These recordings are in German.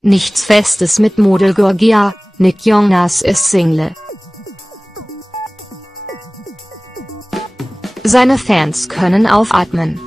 Nichts Festes mit Model Georgia, Nick Jonas ist Single. Seine Fans können aufatmen.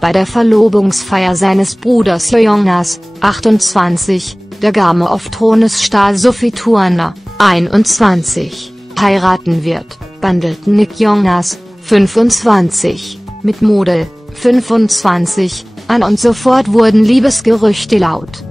Bei der Verlobungsfeier seines Bruders Jonas, 28, der Game of Thrones Star Sophie Turner, 21, heiraten wird, bandelten Nick Jonas, 25, mit Model, 25, an und sofort wurden Liebesgerüchte laut.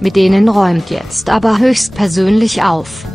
Mit denen räumt jetzt aber höchstpersönlich auf.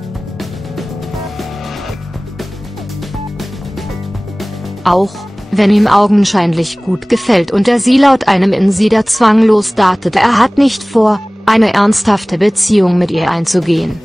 Auch, wenn ihm augenscheinlich gut gefällt und er sie laut einem Insider zwanglos datet er hat nicht vor, eine ernsthafte Beziehung mit ihr einzugehen.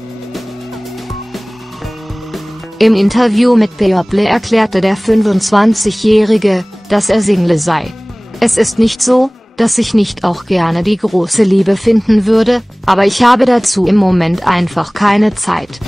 Im Interview mit People erklärte der 25-Jährige, dass er Single sei. Es ist nicht so, dass ich nicht auch gerne die große Liebe finden würde, aber ich habe dazu im Moment einfach keine Zeit.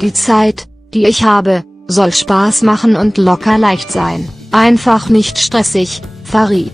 Die Zeit, die ich habe, soll Spaß machen und locker leicht sein, einfach nicht stressig, verriet.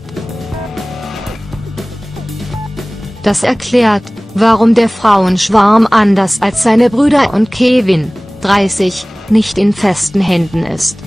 Das erklärt, warum der Frauenschwarm anders als seine Brüder und Kevin, 30, nicht in festen Händen ist.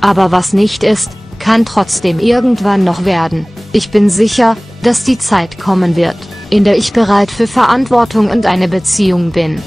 Aber was nicht ist, kann trotzdem irgendwann noch werden, ich bin sicher, dass die Zeit kommen wird, in der ich bereit für Verantwortung und eine Beziehung bin.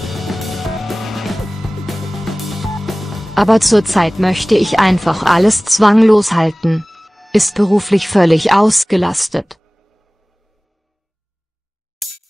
Aber zurzeit möchte ich einfach alles zwanglos halten. Ist beruflich völlig ausgelastet.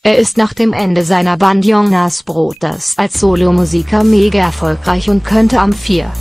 Er ist nach dem Ende seiner Band Jonas Brothers als Solomusiker mega erfolgreich und könnte am 4.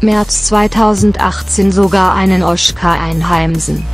März 2018 sogar einen Oscar einheimsen.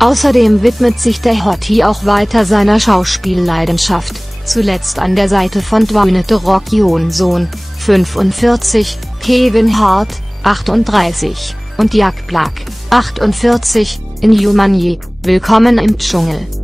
Außerdem widmet sich der Hottie auch weiter seiner Schauspielleidenschaft, zuletzt an der Seite von Dwayne The Rock Johnson, 45, Kevin Hart, 38, und Jack Black, 48, in Jumanji, Willkommen im Dschungel.